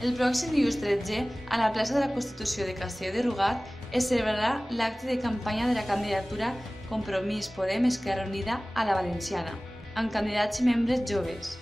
El pròxim dilluns 13, a la plaça de la Constitució de Castelló de Rugat, es celebrarà l'acte de campanya de la candidatura Compromís Podem Esquerra Unida a la Valenciana, amb candidats i membres joves.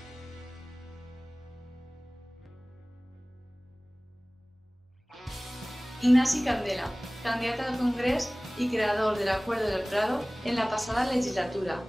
Ignasi Candela, candidat al Congrés y creador del Acuerdo del Prado en la pasada legislatura.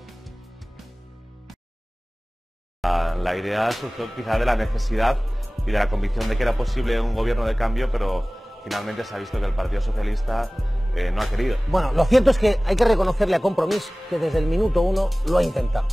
La idea surgió quizá de la necesidad y de la convicción de que era posible un gobierno de cambio, pero finalmente se ha visto que el Partido Socialista eh, no ha querido. Bueno, lo cierto es que hay que reconocerle a Compromís que desde el minuto uno lo ha intentado.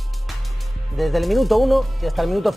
Desde el minuto uno y hasta el minuto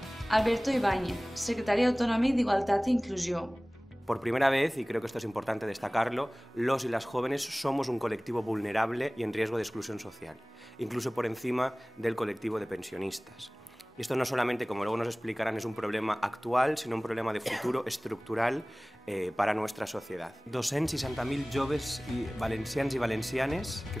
Alberto Ibáñez, secretario autonómico de Igualdad e Inclusión. Por primera vez, y creo que esto es importante destacarlo, los y las jóvenes somos un colectivo vulnerable y en riesgo de exclusión social, incluso por encima del colectivo de pensionistas. Y esto no solamente, como luego nos explicarán, es un problema actual, sinó un problema de futuro estructural eh, para nuestra societat. 260.000 joves i valencians i valencianes, que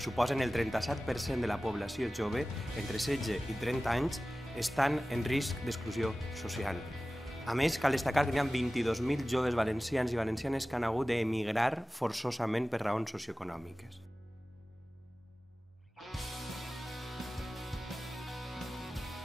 suposen el 37% de la població jove, entre 16 i 30 anys, estan en risc d'exclusió social. A més, cal destacar que hi ha 22.000 joves valencians i valencianes que han hagut d'emigrar forçosament per raons socioeconòmiques.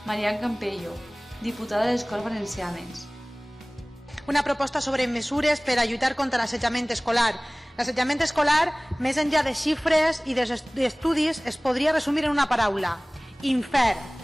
Marian Campello, diputada de les Corts Valencianes. Una proposta sobre mesures per a lluitar contra l'assetjament escolar. L'assetjament escolar, més enllà de xifres i d'estudis, es podria resumir en una paraula, infern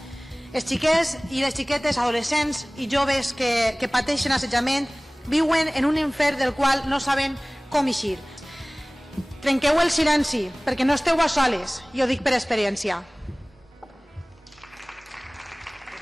els xiquets i les xiquetes, adolescents i joves que, que pateixen assetjament viuen en un infern del qual no saben com eixir. Trenqueu el silenci, perquè no esteu a soles, i ho dic per experiència.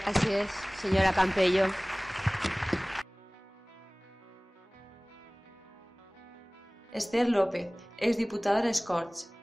Así es, señora Campello. Esther López, exdiputada de les Corts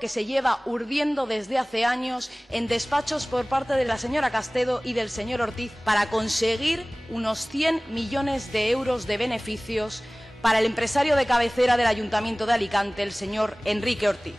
que se lleva urdiendo desde hace años en despachos por parte de la señora Castedo y del señor Ortiz para conseguir unos 100 millones de euros de beneficios para el empresario de cabecera del Ayuntamiento de Alicante, el señor Enrique Ortiz.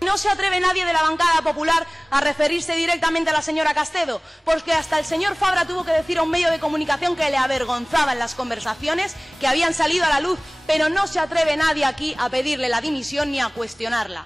No se atreve nadie de la bancada popular a referirse directamente a la señora Castedo, porque hasta el señor Fabra tuvo que decir a un medio de comunicación que le avergonzaba en las conversaciones que habían salido a la luz, pero no se atreve nadie aquí a pedirle la dimisión ni a cuestionarla.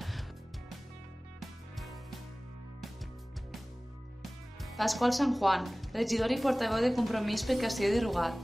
Pasqual San Juan, regidor i portaveu de Compromís per Castelló de Rugat.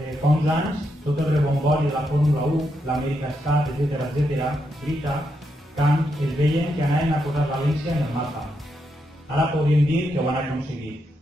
Eh, fa uns anys, tot el rebombori de la Fórmula 1, l'America etc etc, Brita, Camp, es veien que anaven a posar València en el mapa. Ara podríem dir que ho han aconseguit.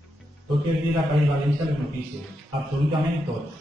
Tot els dies apareix València les notícies, absolutament tots,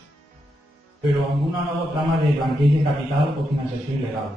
però amb una nova trama de blanqueig de capital o financiació il·legal.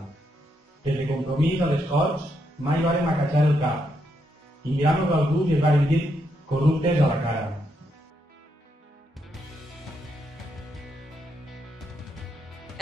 Des de compromís a les Corts mai vàrem acatxar el cap, i mirant-nos als ulls es van dir corruptes a la cara.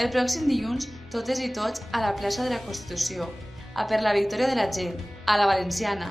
El pròxim dilluns, totes i tots a la plaça de la Constitució, a per la victòria de la gent, a la valenciana,